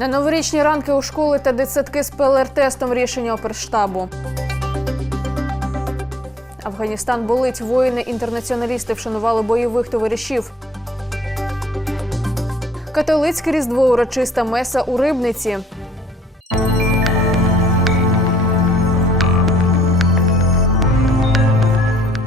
На новорічні ранки у школи та дитсадки з ПЛР-тестом рішення оперштабу. Афганістан болить. Воїни-інтернаціоналісти вшанували бойових товаришів. Католицьке різдво урочиста меса у Рибниці.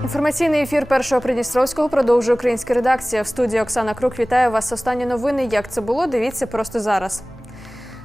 Інформаційний ефір першого Придністровського продовжує українська редакція. В студії Оксана Крук вітає вас. Останні новини. Як це було? Дивіться просто зараз.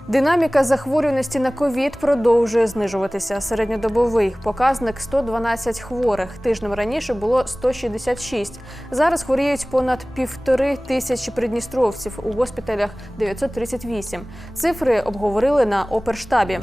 Динаміка захворюваності на ковід продовжує знижуватися. Середньодобовий показник 112 хворих. Тижнем раніше було 166. Зараз хворіють понад півтори тисячі придністровців у госпіталях 938. Цифри обговорили на оперштабі.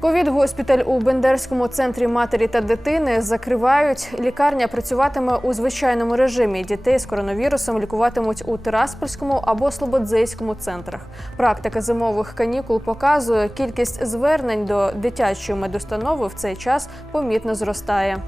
Ковід-госпіталь у Бендерському центрі матері та дитини закривають. Лікарня працюватиме у звичайному режимі. Дітей з коронавірусом лікуватимуть у Тираспольському або Слободзейському центрах. Практика зимових канікул показує, кількість звернень до дитячої медустанови в цей час помітно зростає.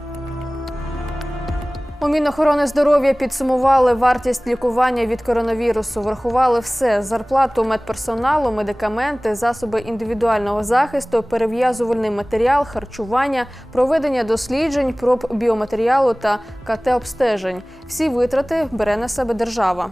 У Мінохорони здоров'я підсумували вартість лікування від коронавірусу. Врахували все: зарплату медперсоналу, медикаменти, засоби індивідуального захисту, перев'язувальний матеріал, харчування, проведення досліджень, проб біоматеріалу та КТ-обстежень. Всі витрати бере на себе держава.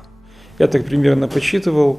Я так примерно подсчитывал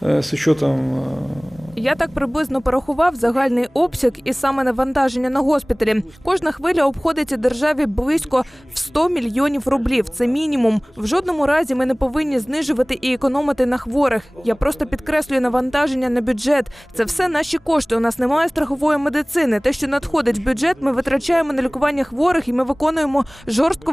э, с учетом э, Я так приблизно порахував загальний обсяг і саме навантаження на госпіталі. Кожна хвиля обходиться державі близько в 100 мільйонів рублів. Це мінімум. В жодному разі ми не повинні знижувати і економити на хворих. Я просто підкреслюю навантаження на бюджет. Це все наші кошти. У нас немає страхової медицини. Те, що надходить в бюджет, ми витрачаємо на лікування хворих і ми виконуємо жорстко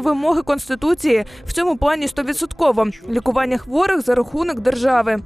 вимоги конституції. В цьому плані 100%. Лікування хворих за рахунок держави.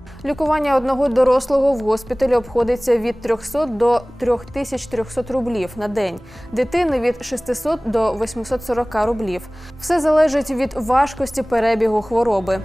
Лікування одного дорослого в госпіталі обходиться від 300 до 3300 рублів на день. Дитини від 600 до 840 рублів. Все залежить від важкості перебігу хвороби.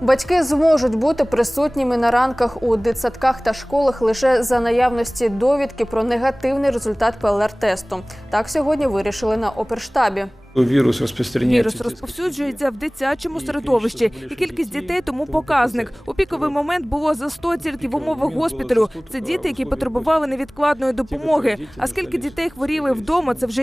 Батьки зможуть бути присутніми на ранках у дитсадках та школах лише за наявності довідки про негативний результат ПЛР-тесту. Так сьогодні вирішили на оперштабі. Вирус распространяется. Вірус розповсюджується в дитячому середовищі, і кількість дітей тому показник. У піковий момент було за 100 тільки в умовах госпіталю. Це діти, які потребували невідкладної допомоги. А скільки дітей хворіли вдома, це вже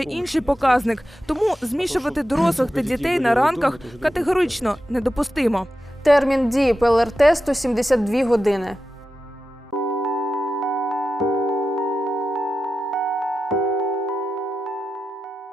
інший показник. Тому змішувати дорослих та дітей на ранках категорично недопустимо. Термін дії ПЛР-тесту 72 години.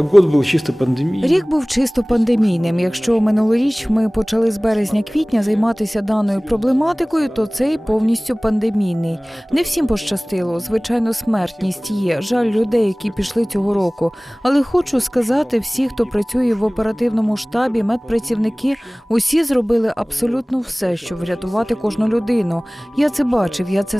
Год был чисто пандемией. Рік був чисто пандемійним. Якщо минулоріч ми почали з березня-квітня займатися даною проблематикою, то цей повністю пандемійний. Не всім пощастило. Звичайно, смертність є. Жаль людей, які пішли цього року. Але хочу сказати, всі, хто працює в оперативному штабі, медпрацівники, усі зробили абсолютно все, щоб врятувати кожну людину. Я це бачив, я це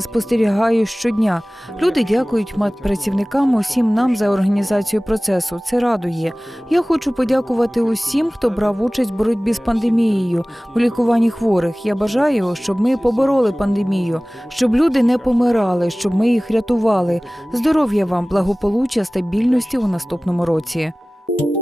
спостерігаю щодня. Люди дякують медпрацівникам, усім нам за організацію процесу. Це радує. Я хочу подякувати усім, хто брав участь в боротьбі з пандемією, в лікуванні хворих. Я бажаю, щоб ми побороли пандемію, щоб люди не помирали, щоб ми їх рятували. Здоров'я вам, благополуччя, стабільності у наступному році. –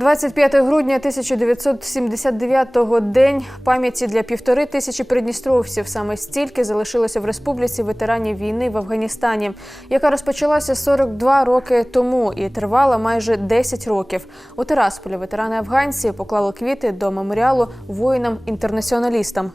25 грудня 1979 день пам'яті для півтори тисячі придністровців. Саме стільки залишилося в республіці ветеранів війни в Афганістані, яка розпочалася 42 роки тому і тривала майже 10 років. У Тирасполі ветерани афганці поклали квіти до меморіалу воїнам-інтернаціоналістам.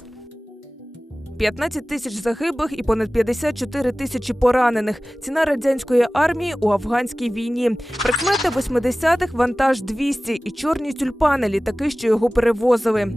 15 тисяч загиблих і понад 54 тисячі поранених. Ціна радянської армії у афганській війні. Прикмети 80-х вантаж 200 і чорні тюльпани літаки, що його перевозили.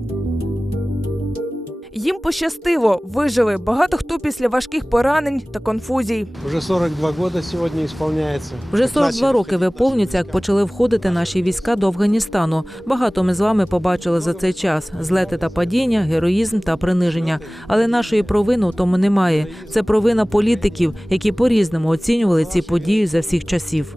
Їм пощастило, вижили. Багато хто після важких поранень та конфузій. Уже 42 года сегодня исполняется. Вже 42 роки виповнюється, як почали входити наші війська до Афганістану. Багато ми з вами побачили за цей час: злети та падіння, героїзм та приниження. Але нашої провини у тому немає. Це провина політиків, які по-різному оцінювали ці події за всіх часів.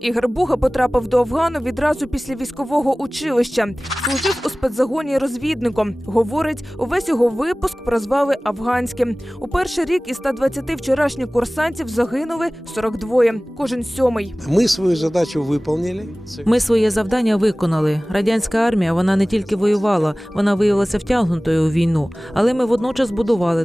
Ігор Буга потрапив до Афгану відразу після військового училища. Служив у спецзагоні розвідником. Говорить, увесь його випуск прозвали афганським. У перший рік із 120 вчорашніх курсантів загинули 42. Кожен сьомий. Мы свою задачу выполнили. Ми своє завдання виконали. Радянська армія вона не тільки воювала, вона виявилася втягнутою у війну. Але ми водночас будували,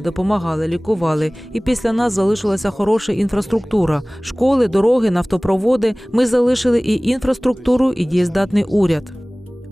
допомагали, лікували. І після нас залишилася хороша інфраструктура: школи, дороги, нафтопроводи. Ми залишили і інфраструктуру, і дієздатний уряд.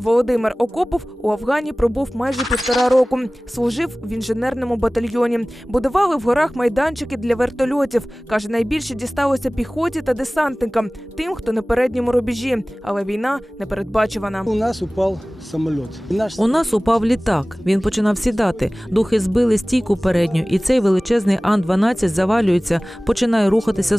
Володимир Окопов у Афгані пробув майже півтора року. Служив в інженерному батальйоні. Будували в горах майданчики для вертольотів. Каже, найбільше дісталося піхоті та десантникам, тим, хто на передньому рубежі. Але війна непередбачувана. У нас упал самолет. И Наш У нас упав літак. Він починав сідати. Духи збили стійку передню, і цей величезний Ан-12 завалюється, починає рухатися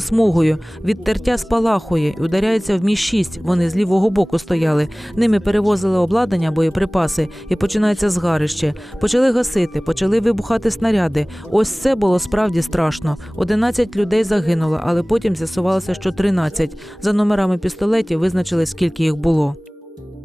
смугою. Відтертя спалахує ударяється в між 6 Вони з лівого боку стояли. Ними перевозили обладнання, боєприпаси, і починається згарище. Почали гасити, почали вибухати снаряди. Ось це було справді страшно. 11 людей загинуло, але потім з'ясувалося, що 13. За номерами пістолетів визначили, скільки їх було.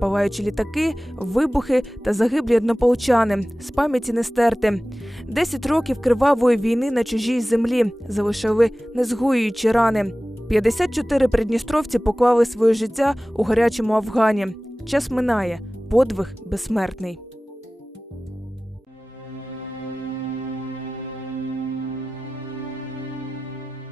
Палаючі літаки, вибухи та загиблі однополчани. З пам'яті не стерти. Десять років кривавої війни на чужій землі залишили незгоюючі рани. 54 придністровці поклали своє життя у гарячому Афгані. Час минає, подвиг безсмертний.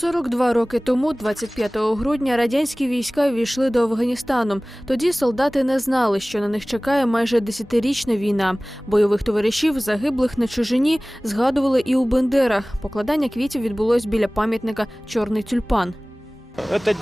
42 роки тому, 25 грудня, радянські війська ввійшли до Афганістану. Тоді солдати не знали, що на них чекає майже десятирічна війна. Бойових товаришів, загиблих на чужині, згадували і у Бендерах. Покладання квітів відбулось біля пам'ятника Чорний тюльпан.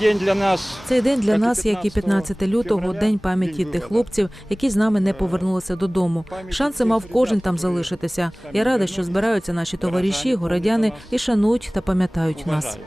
День для нас. Цей день для нас, як і 15 лютого, день пам'яті тих хлопців, які з нами не повернулися додому. Шанси мав кожен там залишитися. Я рада, що збираються наші товариші, городяни і шанують та пам'ятають нас.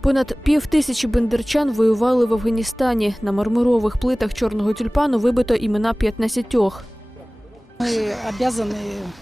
Понад пів тисячі бендерчан воювали в Афганістані. На мармурових плитах чорного тюльпану вибито імена 15. Мы обязаны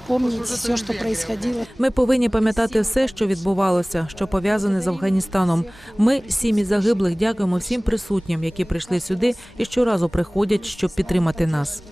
помнить все, что происходило. Ми повинні пам'ятати все, що відбувалося, що пов'язане з Афганістаном. Ми, сім'ї загиблих, дякуємо всім присутнім, які прийшли сюди і щоразу приходять, щоб підтримати нас.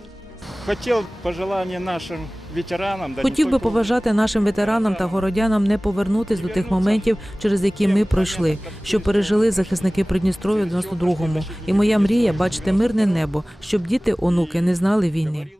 Хотел пожелания нашим ветеранам. Хотів би только побажати нашим ветеранам та городянам не повернутись до тих моментів, через які ми пройшли, що пережили захисники Придністров'я в 92-му. І моя мрія бачити мирне небо, щоб діти, онуки не знали війни.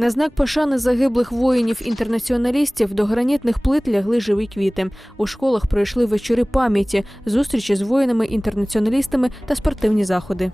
На знак пошани загиблих воїнів-інтернаціоналістів до гранітних плит лягли живі квіти. У школах пройшли вечори пам'яті, зустрічі з воїнами-інтернаціоналістами та спортивні заходи.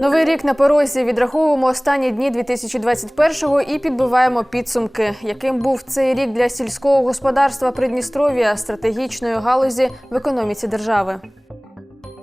Новий рік на порозі відраховуємо останні дні 2021-го і підбиваємо підсумки, яким був цей рік для сільського господарства Придністров'я, стратегічної галузі в економіці держави.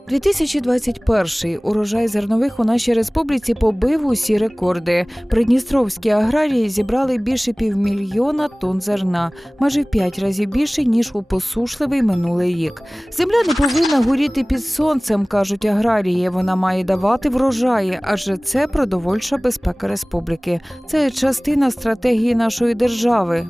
2021 урожай зернових у нашій республіці побив усі рекорди. Придністровські аграрії зібрали більше півмільйона тонн зерна, майже в п'ять разів більше ніж у посушливий минулий рік. Земля не повинна горіти під сонцем, кажуть аграрії. Вона має давати врожаї, адже це продовольча безпека республіки. Це частина стратегії нашої держави.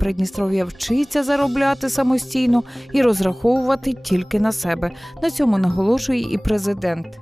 Придністров'я вчиться заробляти самостійно і розраховувати тільки на себе. На цьому наголошує і президент.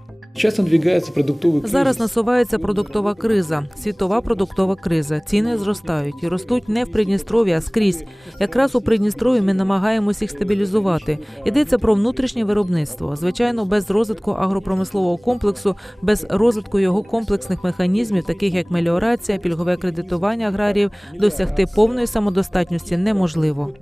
Зараз насувається продуктова криза, світова продуктова криза. Ціни зростають і ростуть не в Придністров'ї, а скрізь. Якраз у Придністров'ї ми намагаємось їх стабілізувати. Йдеться про внутрішнє виробництво. Звичайно, без розвитку агропромислового комплексу, без розвитку його комплексних механізмів, таких як меліорація, пільгове кредитування аграріїв, досягти повної самодостатності неможливо.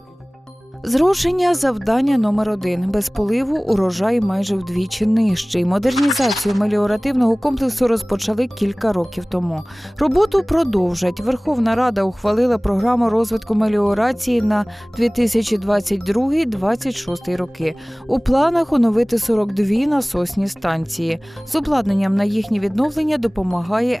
Зрошення завдання номер один. Без поливу урожай майже вдвічі нижчий. Модернізацію меліоративного комплексу розпочали кілька років тому. Роботу продовжать. Верховна Рада ухвалила програму розвитку меліорації на 2022-2026 роки. У планах оновити 42 насосні станції. З обладнанням на їхнє відновлення допомагає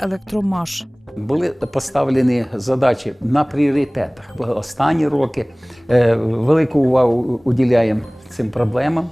електромаш. Були поставлені задачі на пріоритетах. Останні роки е, велику увагу уділяємо цим проблемам.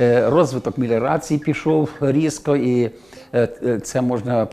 Е, Розвиток меліорації пішов різко, і Е, Це можна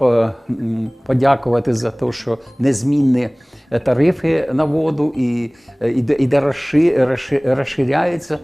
подякувати за те, що незмінні тарифи на воду і іде, іде розши, розши- розширяється.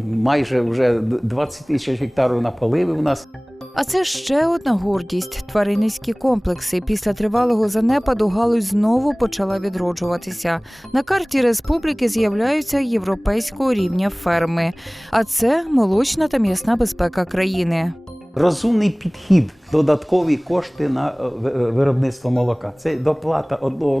Майже вже 20 тисяч гектарів на поливи у нас. А це ще одна гордість тваринницькі комплекси. Після тривалого занепаду галузь знову почала відроджуватися. На карті республіки з'являються європейського рівня ферми. А це молочна та м'ясна безпека країни. Розумний підхід, додаткові кошти на е, е, виробництво молока. Це доплата одного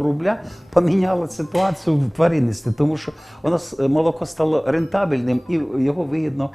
рубля поміняла ситуацію в тваринництві, тому що у е, молоко стало рентабельним і його вигідно,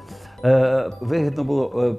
вигідно було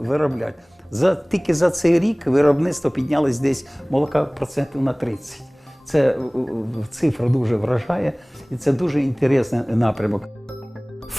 виробляти. За, тільки за цей рік виробництво піднялось десь молока процентів на 30. Це цифра дуже вражає, і це дуже інтересний напрямок.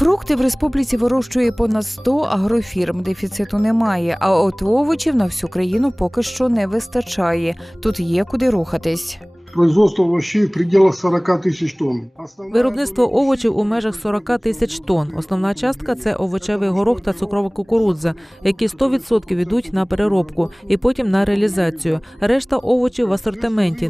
Фрукти в республіці вирощує понад 100 агрофірм. Дефіциту немає. А от овочів на всю країну поки що не вистачає. Тут є куди рухатись. Производство овощей в пределах 40 тысяч тонн. Основная Виробництво овочів у межах 40 тисяч тонн. Основна частка це овочевий горох та цукрова кукурудза, які 100% йдуть на переробку і потім на реалізацію. Решта овочів в асортименті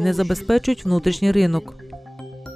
не забезпечують внутрішній ринок.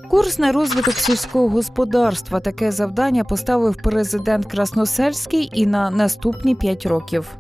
Курс на розвиток сільського господарства. Таке завдання поставив президент Красносельський і на наступні 5 років.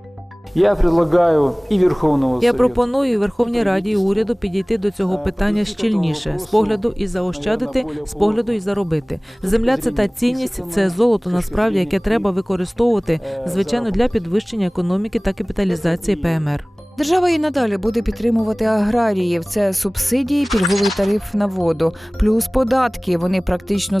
Я предлагаю и Верховному Я пропоную Верховній Раді і уряду підійти до цього питання щільніше з погляду і заощадити, з погляду і заробити. Земля це та цінність, це золото насправді, яке треба використовувати звичайно для підвищення економіки та капіталізації ПМР. Держава і надалі буде підтримувати аграріїв. Це субсидії, пільговий тариф на воду, плюс податки. Вони практично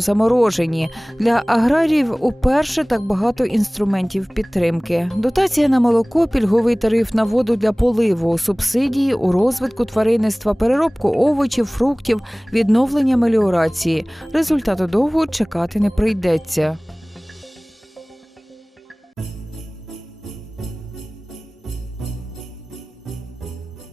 заморожені. Для аграріїв уперше так багато інструментів підтримки. Дотація на молоко, пільговий тариф на воду для поливу, субсидії у розвитку тваринництва, переробку овочів, фруктів, відновлення меліорації. Результату довго чекати не прийдеться.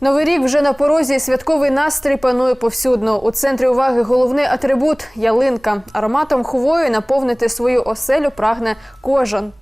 Новий рік вже на порозі. Святковий настрій панує повсюдно. У центрі уваги головний атрибут ялинка. Ароматом хвою наповнити свою оселю прагне кожен.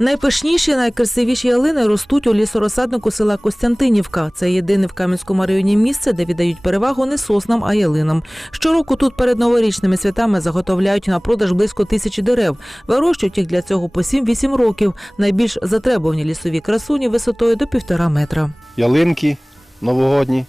Найпишніші, найкрасивіші ялини ростуть у лісорозсаднику села Костянтинівка. Це єдине в Кам'янському районі місце, де віддають перевагу не соснам, а ялинам. Щороку тут перед новорічними святами заготовляють на продаж близько тисячі дерев. Вирощують їх для цього по 7-8 років. Найбільш затребувані лісові красуні висотою до півтора метра. ялинки новогодні.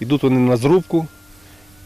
Йдуть вони на зрубку.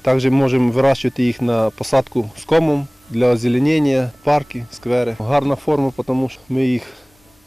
Також можемо вирощувати їх на посадку з комом для озеленення, парки, сквери. Гарна форма, тому що ми їх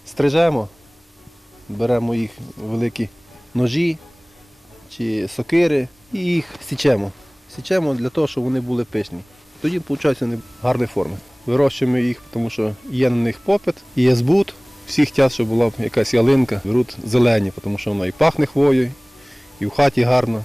стрижемо, беремо їх великі ножі чи сокири і їх січемо. Січемо для того, щоб вони були пишні. Тоді виходить вони гарної форми. Вирощуємо їх, тому що є на них попит, є збут. Всі хочуть, щоб була якась ялинка, беруть зелені, тому що вона і пахне хвоєю, і в хаті гарно,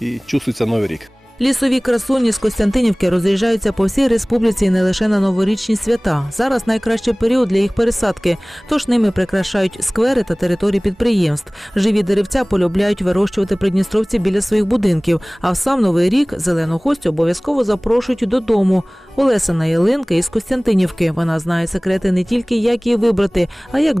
і чувствується новий рік. Лісові красуні з Костянтинівки роз'їжджаються по всій республіці і не лише на новорічні свята. Зараз найкращий період для їх пересадки, тож ними прикрашають сквери та території підприємств. Живі деревця полюбляють вирощувати придністровці біля своїх будинків. А в сам новий рік зелену гостю обов'язково запрошують додому. Олесина Ялинка із Костянтинівки. Вона знає секрети не тільки як її вибрати, а як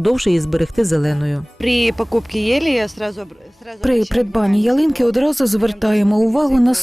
довше її зберегти зеленою. При покупке ели я сразу, При придбанні ялинки одразу звертаємо увагу на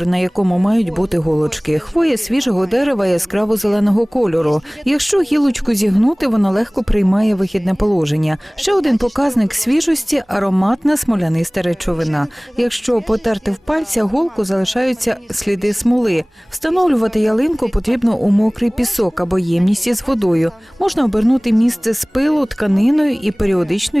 стовбур, на якому мають бути голочки. Хвоя свіжого дерева яскраво зеленого кольору. Якщо гілочку зігнути, вона легко приймає вихідне положення. Ще один показник свіжості ароматна смоляниста речовина. Якщо потерти в пальцях голку, залишаються сліди смоли. Встановлювати ялинку потрібно у мокрий пісок або ємність із водою. Можна обернути місце з пилу тканиною і періодично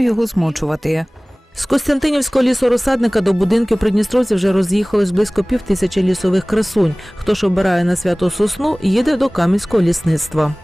його змочувати. З Костянтинівського лісорозсадника до будинків придністровців вже роз'їхалось близько пів тисячі лісових красунь. Хто ж обирає на свято сосну, їде до кам'янського лісництва.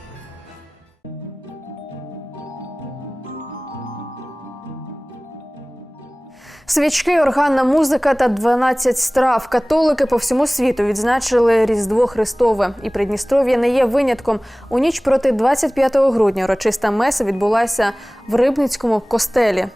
Свічки, органна музика та 12 страв. Католики по всьому світу відзначили Різдво Христове. І Придністров'я не є винятком. У ніч проти 25 грудня урочиста меса відбулася в Рибницькому костелі.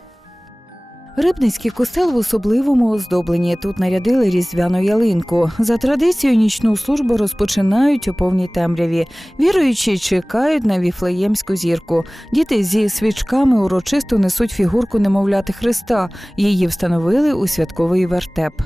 Рибницький костел в особливому оздобленні. Тут нарядили різдвяну ялинку. За традицією нічну службу розпочинають у повній темряві. Віруючі чекають на віфлеємську зірку. Діти зі свічками урочисто несуть фігурку немовляти Христа. Її встановили у святковий вертеп.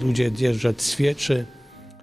Люди держать свечи.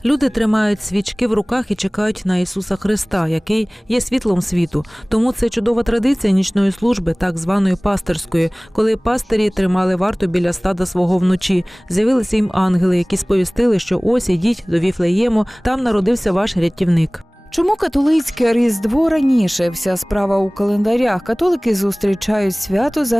Люди тримають свічки в руках і чекають на Ісуса Христа, який є світлом світу. Тому це чудова традиція нічної служби, так званої пастирської, коли пастирі тримали варту біля стада свого вночі. З'явилися їм ангели, які сповістили, що ось ідіть до Віфлеєму, там народився ваш рятівник. Чому католицьке Різдво раніше? Вся справа у календарях. Католики зустрічають свято за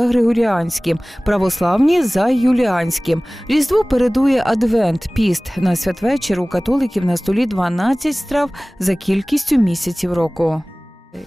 Григоріанським, православні за Юліанським. Різдво передує Адвент, піст. На святвечір у католиків на столі 12 страв за кількістю місяців року.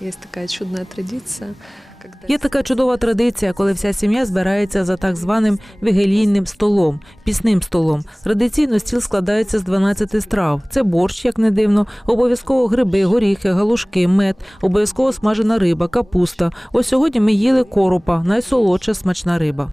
Є така чудна традиция, когда Є така чудова традиція, коли вся сім'я збирається за так званим вігелійним столом, пісним столом. Традиційно стіл складається з 12 страв. Це борщ, як не дивно, обов'язково гриби, горіхи, галушки, мед, обов'язково смажена риба, капуста. Ось сьогодні ми їли коропа, найсолодша смачна риба.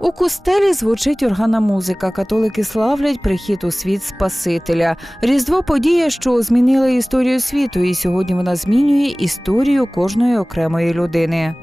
У костелі звучить органна музика. Католики славлять прихід у світ Спасителя. Різдво подія, що змінила історію світу, і сьогодні вона змінює історію кожної окремої людини.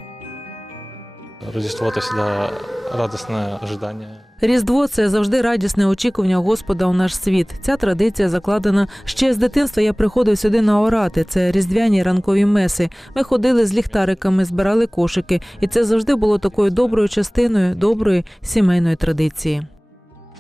Рождество – это всегда радостное ожидание. Різдво це завжди радісне очікування Господа у наш світ. Ця традиція закладена ще з дитинства. Я приходив сюди на орати. Це різдвяні ранкові меси. Ми ходили з ліхтариками, збирали кошики, і це завжди було такою доброю частиною доброї сімейної традиції.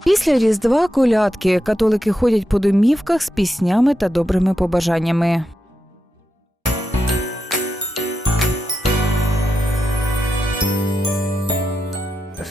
Після Різдва колядки католики ходять по домівках з піснями та добрими побажаннями.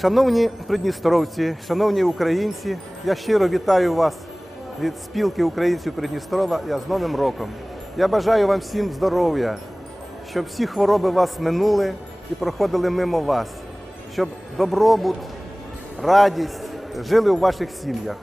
Шановні придністровці, шановні українці, я щиро вітаю вас від спілки українців Придністрова я з Новим роком. Я бажаю вам всім здоров'я, щоб всі хвороби вас минули і проходили мимо вас, щоб добробут, радість жили у ваших сім'ях.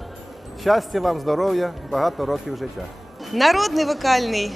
Щастя вам, здоров'я, багато років життя. Народний вокальний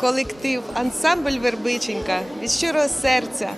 колектив ансамбль Вербиченька від щирого серця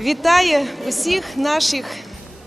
вітає усіх наших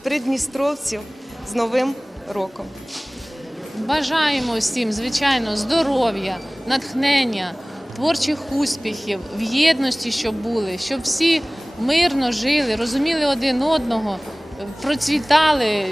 придністровців з Новим роком. Бажаємо всім, звичайно, здоров'я, натхнення, творчих успіхів, в єдності, щоб були, щоб всі мирно жили, розуміли один одного, процвітали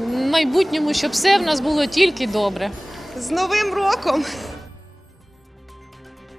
в майбутньому, щоб все в нас було тільки добре. З Новим роком!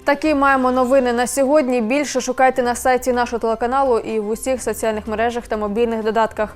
Такі маємо новини на сьогодні. Більше шукайте на сайті нашого телеканалу і в усіх соціальних мережах та мобільних додатках.